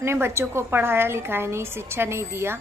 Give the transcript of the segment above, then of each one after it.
अपने बच्चों को पढ़ाया लिखाया नहीं, शिक्षा नहीं दिया,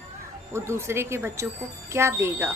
वो दूसरे के बच्चों को क्या देगा?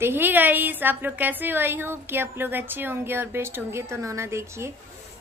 तो ही गाइस आप लोग कैसे हो? हो कि आप लोग अच्छे होंगे और बेस्ट होंगे। तो नोना देखिए।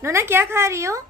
नोना, क्या खा रही हो?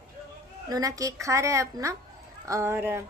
नोना केक खा रहा है अपना। और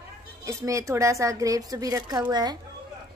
इसमें थोड़ा सा ग्रेप्स भी रखा हुआ है।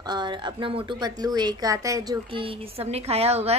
और अपना मोटू पतलू एक आता है जो कि सबने खाया होगा।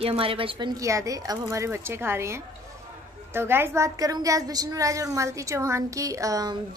ये हमारे बचपन की याद। अब हमारे बच्चे खा रहे हैं। तो गाइस बात करूँगी आज विष्णु राज और मालती चौहान की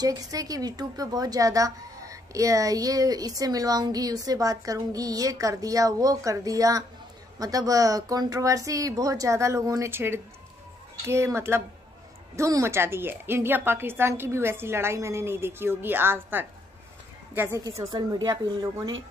जैसे कि यूट्यूब पे बहुत ज़्यादा ये इससे मिलवाऊँगी, उससे बात करूँगी, ये कर दिया, वो कर दिया। मतलब कंट्रोवर्सी बहुत ज़्यादा लोगों ने छेड़ के मतलब धूम मचा दी है। इंडिया पाकिस्तान की भी वैसी लड़ाई मैंने नहीं देखी होगी आज तक। जैसे कि सोशल मीडिया पे इन लोगों ने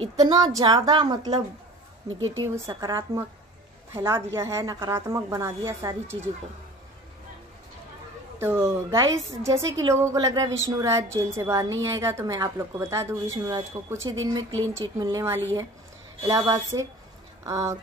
इतना ज़्यादा मतलब निगेटिव सकारात्मक फैला दिया है नकारात्मक बना दिया सारी चीज़ों को। तो गाइस जैसे कि लोगों को लग रहा है विष्णुराज जेल से बाहर नहीं आएगा तो मैं आप लोग को बता दूँ विष्णुराज को कुछ ही दिन में क्लीन चिट मिलने वाली है इलाहाबाद से। आ,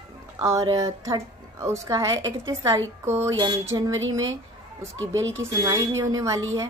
और थर्ड उसका है इकतीस तारीख को यानी जनवरी में उसकी बेल की सुनवाई भी होने वाली है।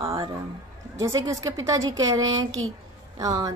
और जैसे कि उसके पिताजी कह रहे हैं कि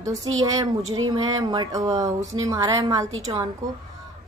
दोषी है मुजरिम है मर, उसने मारा है मालती चौहान को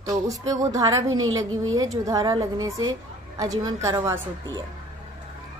तो उस पर वो धारा भी नहीं लगी हुई है, जो धारा लगने से आजीवन कारावास होती है।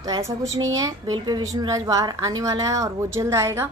तो ऐसा कुछ नहीं है। बेल पे विष्णुराज बाहर आने वाला है और वो जल्द आएगा।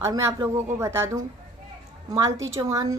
और मैं आप लोगों को बता दूँ, मालती चौहान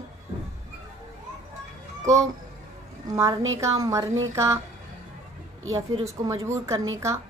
को मारने का, मरने का या फिर उसको मजबूर करने का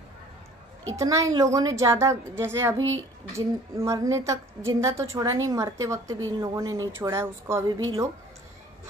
इतना इन लोगों ने ज़्यादा, जैसे अभी जिन, मरने तक ज़िंदा तो छोड़ा नहीं, मरते वक्त भी इन लोगों ने नहीं छोड़ा है, उसको अभी भी लोग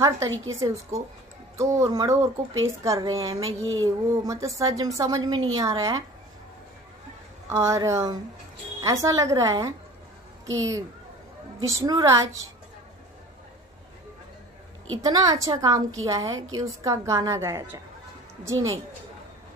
हर तरीके से उसको तोड़ मड़ोर को पेश कर रहे हैं। मैं ये, वो मतलब सज, समझ में नहीं आ रहा है। और ऐसा लग रहा है कि विष्णुराज इतना अच्छा काम किया है कि उसका गाना गाया जाए। जी नहीं,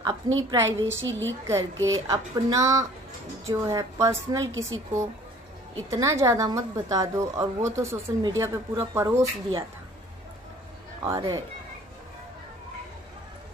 अपनी प्राइवेसी लीक करके अपना जो है पर्सनल किसी को इतना ज़्यादा मत बता दो। और वो तो सोशल मीडिया पे पूरा परोस दिया था। और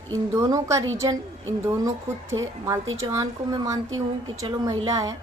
इन दोनों का रीजन, इन दोनों खुद थे। मालती चौहान को मैं मानती हूँ कि चलो महिला है।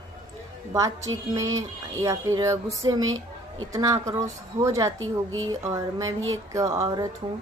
बातचीत में या फिर गुस्से में इतना आक्रोश हो जाती होगी और मैं भी एक औरत हूँ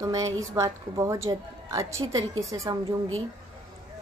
तो मैं इस बात को बहुत अच्छी तरीके से समझूँगी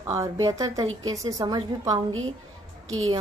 और बेहतर तरीके से समझ भी पाऊँगी कि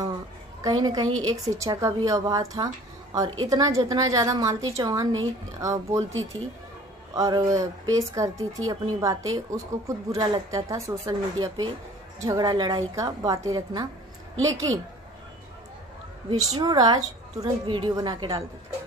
कहीं ना कहीं एक शिक्षा का भी अभाव था। और इतना जितना ज़्यादा मालती चौहान नहीं बोलती थी और पेश करती थी अपनी बातें। उसको खुद बुरा लगता था सोशल मीडिया पे झगड़ा, लड़ाई का बातें रखना। लेकिन विष्णु राज तुरंत वीडियो बना के डाल देता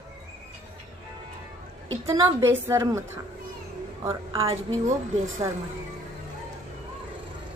इतना बेशर्म था और आज भी वो बेशर्म है।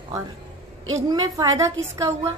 और इनमें फ़ायदा किसका हुआ?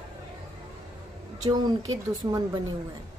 जो उनके दुश्मन बने हुए हैं।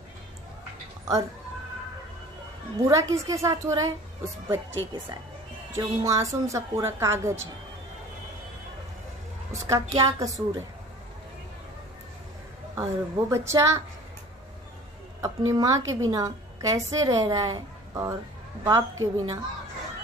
और बुरा किसके साथ हो रहा है? उस बच्चे के साथ। जो मासूम सा पूरा कागज़ है। उसका क्या कसूर है? और वो बच्चा अपनी माँ के बिना कैसे रह रहा है और बाप के बिना,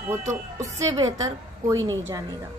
वो तो उससे बेहतर कोई नहीं जानेगा।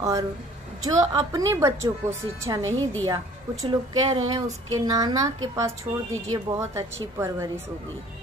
और जो अपने बच्चों को शिक्षा नहीं दिया, कुछ लोग कह रहे हैं उसके नाना के पास छोड़ दीजिए, बहुत अच्छी परवरिश होगी।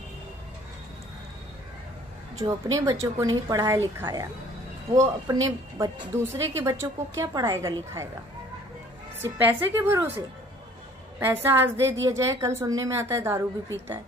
जो अपने बच्चों को नहीं पढ़ाया लिखाया वो अपने बच, दूसरे के बच्चों को क्या पढ़ाएगा लिखाएगा? सिर्फ़ पैसे के भरोसे? पैसा आज दे दिया जाए कल सुनने में आता है दारू भी पीता है।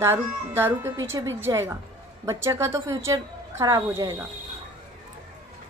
दारू दारू के पीछे बिक जाएगा। बच्चा का तो फ्यूचर खराब हो जाएगा।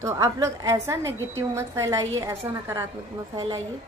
तो आप लोग ऐसा नेगेटिव मत फैलाइए ऐसा नकारात्मक मत फैलाइए।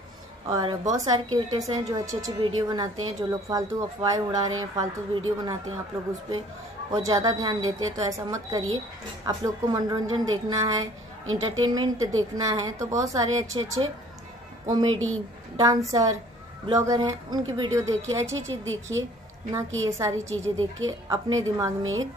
और बहुत सारे क्रिएटर्स हैं जो अच्छे अच्छे वीडियो बनाते हैं जो लोग फालतू अफवाहें उड़ा रहे हैं फालतू वीडियो बनाते हैं आप लोग उस पर बहुत ज़्यादा ध्यान देते हैं तो ऐसा मत करिए। आप लोग को मनोरंजन देखना है इंटरटेनमेंट देखना है तो बहुत सारे अच्छे अच्छे कॉमेडी डांसर ब्लॉगर हैं, उनकी वीडियो देखिए, अच्छी चीज़ देखिए, ना कि ये सारी चीज़ें देख के अपने दिमाग में एक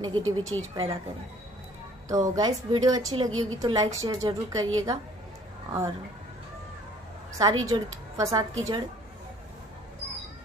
नेगेटिव चीज़ पैदा करें। तो गाइस वीडियो अच्छी लगी होगी तो लाइक शेयर ज़रूर करिएगा, और सारी जड़ फसाद की जड़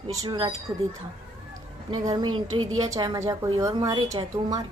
विष्णुराज खुद ही था। अपने घर में एंट्री दिया, चाहे मज़ा कोई और मारे, चाहे तू मार।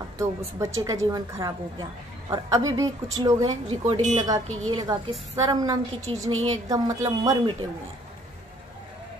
अब तो उस बच्चे का जीवन खराब हो गया। और अभी भी कुछ लोग हैं रिकॉर्डिंग लगा के, ये लगा के, शर्म नाम की चीज़ नहीं है, एकदम मतलब मर मिटे हुए हैं।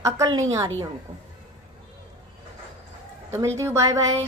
अकल नहीं आ रही है उनको। तो मिलती हूँ बाय बाय